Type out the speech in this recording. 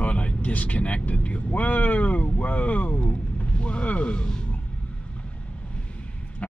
thought I disconnected you. Whoa.